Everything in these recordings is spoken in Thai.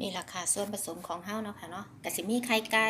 นี่แหละค่ะส่วนผสมของเฮาเนาะค่ะเนาะกะสิมีไข่ไก่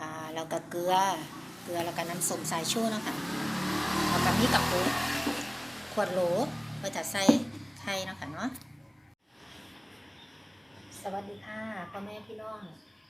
อ่าแล้วก็เกลือเกลือแล้วก็น้ำส้มสายชูเนาะค่ะแล้วก็มีกับปุกขวดโหลเพื่อจะใส่ไข่เนาะค่ะเนาะสวัสดีค่ะพ่อแม่พี่น้อง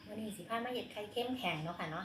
วันนี้สิพามาเห็ดไข่เข้มแข็งเนาะค่ะเนาะ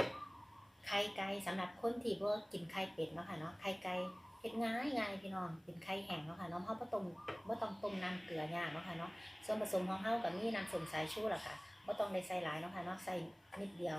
ไข่ไก่สำหรับคนที่บ่กินไข่เป็ดเนาะค่ะเนาะไข่ไก่ เฮ็ดง่ายง่ายพี่น้องเป็นไข่แห้งเนาะค่ะเนาะเฮาบ่ต้มบ่ต้องต้มน้ำเกลือยากเนาะค่ะเนาะส่วนผสมของเฮากับมีน้ำส้มสายชูล่ะค่ะบ่ต้องได้ใส่หลายเนาะค่ะเนาะใส่นิดเดียว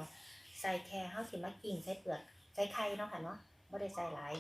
ใส่แค่เฮาสิมากิ่งใส่เปลือกใส่ไข่เนาะค่ะเนาะบ่ได้ใส่หลาย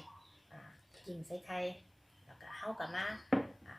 อ่ากิ่งใส่ไข่แล้วก็เฮากับมาอ่า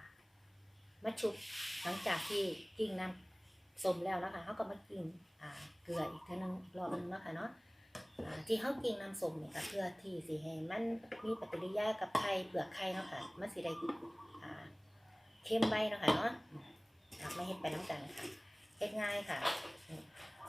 มาชุบหลังจากที่กิ่งน้ำส้มแล้วนะคะเฮาก็มากิ่งอ่าเกลืออีกเทื่อนึงรอบนึงเนาะค่ะเนาะ ที่เฮากิ่งน้ำส้มนี่ก็เพื่อที่สิให้มันมีปฏิกิริยากับไข่เปลือกไข่เนาะค่ะมันสิได้เข้มไว้เนาะค่ะเนาะไม่เฮ็ดไปน้ำกันค่ะเฮ็ดง่ายค่ะนี่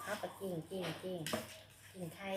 เอาไปกิ้งกิ้งกิ้งกิ้งไข่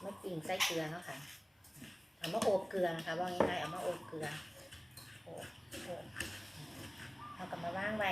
ไม่กิ้งใส่เกลือเนาะค่ะเอามาโอบเกลือนะคะว่าง่ายๆเอามาโอบเกลือโอบโอบเอากลับมาว่างไว้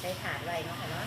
ใส่ถาดไว้เนาะค่ะเนาะ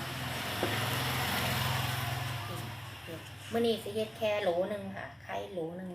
มื่อนี้สิเฮ็ดแค่โหลหนึ่งค่ะไข่โหลหนึ่ง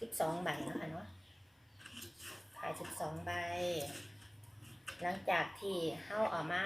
สิบสองใบนะคะเนาะไข่สิบสองใบ หลังจากที่เฮาออกมา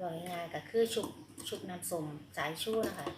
บอกง่ายๆก็คือชุบชุบน้ำส้มสายชูนะคะ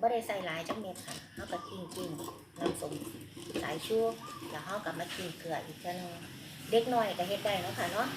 บ่ได้ใส่หลายจังเม็ดค่ะเฮาก็กิ้งกิ้งน้ำส้มสายชูแล้วเฮาก็มากิ้งเกลืออีกเทื่อนึงเด็กน้อยก็เฮ็ดได้เนาะค่ะเนาะ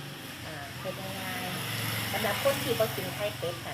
อ่าเฮ็ดง่ายๆสำหรับคนที่บ่กินไข่เป็ดค่ะ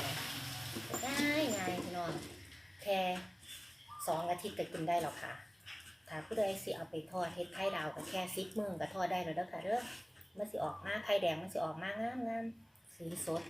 ง่ายง่ายพี่น้องแค่ สองอาทิตย์ก็กินได้แล้วค่ะ ถ้าผู้ใดสิเอาไปทอดเฮ็ดไข่ดาวก็แค่10มื้อก็ทอดได้แล้วเด้อค่ะเด้อมันสิออกมาไข่แดงมันสิออกมางามงามสีสด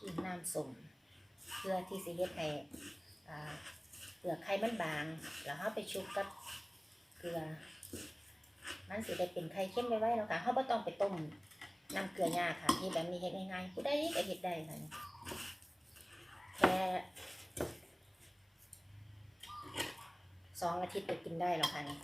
กินน้ำสมเพื่อที่สิเฮ็ดให้เปลือกไข่มันบาง แล้วเราไปชุบกับเกลือ มันสิได้เป็นไข่เข้มไว้ๆแล้วค่ะเราบ่ต้องไปต้มน้ำเกลือยาค่ะที่แบบนี้เฮ็ดง่ายๆผู้ใดก็เฮ็ดได้ค่ะแค่ องอาทิตย์ก็กินได้แล้วค่ะนี่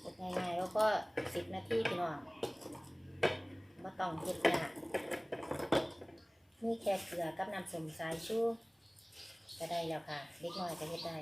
เฮ็ดง่ายๆแล้วก็สิบนาทีพี่น้องม่ต้องเฮ็ดยากนี่แค่เกลือกับน้ำส้มสายชูก็ได้แล้วค่ะเล็กน้อยก็เฮ็ดได้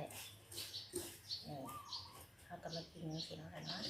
นี่เขาก็มากินจังซี่เนาะค่ะเนาะ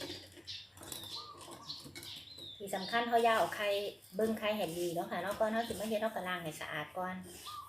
ที่สำคัญเขาอยาเอาไข่เบิ้งไข่ให้ดีเนาะค่ะเนาะก่อนเขาสิมาเฮ็ดเขาก็ล้างให้สะอาดก่อน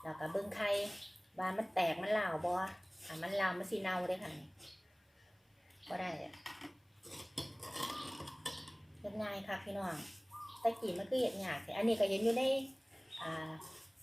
แล้วก็เบิ้งไข่ว่ามันแตกมันเหลาบ่ ถ้ามันลามันสิเน่าเด้อค่ะนี่บ่ได้อะเฮ็ดง่ายค่ะพี่น้องแตะกี้มันคือเฮ็ดยากแต่อันนี้ก็เห็นอยู่ในอ่า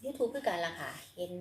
YouTube คือกันล่ะค่ะ เห็น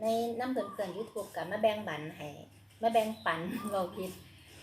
ในน้ำเพื่อนๆ YouTube ก็มาแบ่งบันให้มาแบ่งปันเราผิด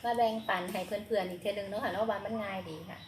มาแบ่งปันให้เพื่อนๆอีกเท่นึงเนาะค่ะเนาะว่ามันง่ายดีค่ะ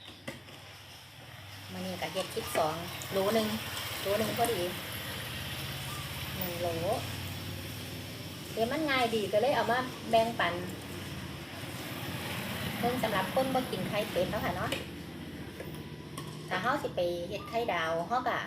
มันนี่ก็เฮ็ดคลิปสองโหลหนึ่งโหลหนึ่งพอดีหนึ่งโหล เดี๋ยมันง่ายดีก็เลยเอามาแบ่งปันเพิ่งสำหรับคนบ่กินไข่เป็ดเนาะค่ะเนาะถ้าเฮาสิไปเฮ็ดไข่ดาวเฮาก็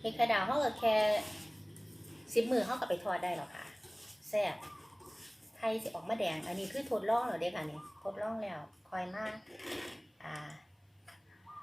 เฮ็ดไข่ดาวเฮาก็แค่สิบมือเฮาก็ไปทอดได้แล้วค่ะแซ่บไข่สิออกมาแดง อันนี้คือทดลองแล้วเด้ค่ะนี่ทดลองแล้วคอยมาอ่า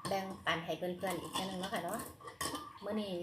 แบ่งปันให้เพื่อนๆอีกทีนึงเนาะค่ะเนาะเมื้อนี้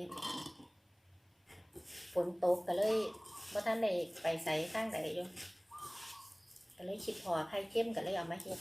ฝนตกก็เลย บ่ทันได้ไปไสทางใดอยู่ก็เลยคิดพอไข่เข้มก็เลยเอามาเฮ็ด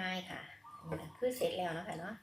ง่ายๆค่ะนี่คือเสร็จแล้วเนาะค่ะเนาะ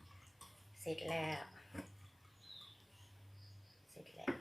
เสร็จแล้ว เสร็จแล้ว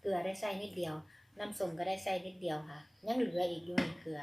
เกลือได้ใส่นิดเดียว น้ำส้มก็ได้ใส่นิดเดียวค่ะ ยังเหลืออีกอยู่นี่เกลือ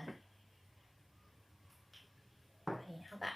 นี่เขาก็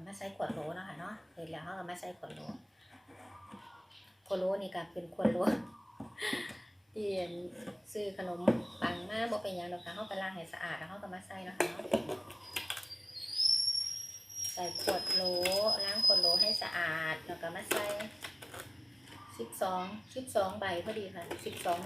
เอามาใส่ขวดโหลเนาะค่ะเนาะเสร็จแล้วเขาก็มาใส่ขวดโหลโคโหลนี่ก็เป็นคนโหลที่ซื้อขนมปังมาบ่เป็นยังดอกค่ะเฮาก็ล้างให้สะอาดแล้วเฮาก็มาใส่เนาะคะเนาะใส่ขวดโหลล้างขวดโหลให้สะอาดแล้วก็มาใส่สิบสองสิบสองใบพอดีค่ะสิบสอง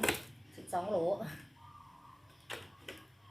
สิบสองโหล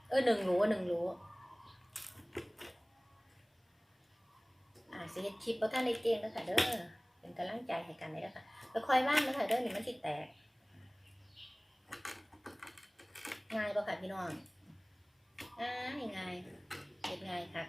เออหนึ่งโหลหนึ่งโหลอ่า สิเฮ็ดคลิปบ่ทันได้เก่งแล้วค่ะเด้อเป็นกำลังใจให้กันเลยนะคะไปคอยว่างนะคะเด้อนี่มันสิแตก ง่ายปะค่ะพี่น้องง่ายง่ายเฮ็ดง่ายค่ะ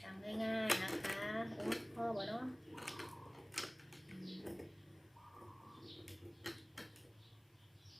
ทำง่ายๆนะคะโอ้พ่อบ่เนาะ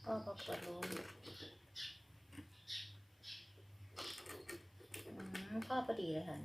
ก็กดลงอืมพ่อพอดีเลยค่ะ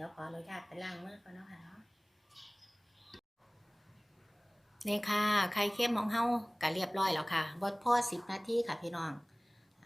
ดี๋ยวขออนุญาตไปล้างมือก่อนเนาะค่ะเนาะนี่ค่ะ ไข่เค็มของเฮาก็เรียบร้อยแล้วค่ะบดพ่อสิบนาทีค่ะพี่น้อง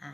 อ่า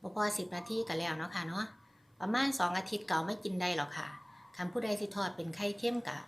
บ่พอสิบนาทีก็แล้วเนาะค่ะเนาะ ประมาณสองอาทิตย์เก่าไม่กินได้หรอกค่ะคันผู้ใดสิทอดเป็นไข่เค็มกะ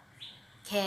แค่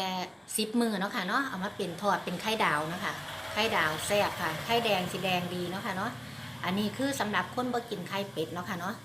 สิบมือเนาะค่ะเนาะ เอามาเป็นทอดเป็นไข่ดาวเนาะค่ะ ไข่ดาวแซ่บค่ะ ไข่แดงสีแดงดีเนาะค่ะเนาะ อันนี้คือสำหรับคนบ่กินไข่เป็ดเนาะค่ะเนาะ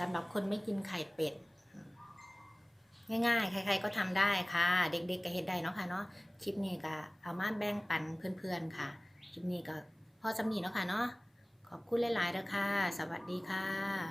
สำหรับคนไม่กินไข่เป็ด ง่ายๆ ใครๆก็ทำได้ค่ะ เด็กๆก็เห็นได้เนาะค่ะเนาะ คลิปนี้ก็เอามาแบ่งปันเพื่อนๆค่ะ คลิปนี้ก็พอสำนีเนาะค่ะเนาะ ขอบคุณหลายๆเด้อค่ะ สวัสดีค่ะ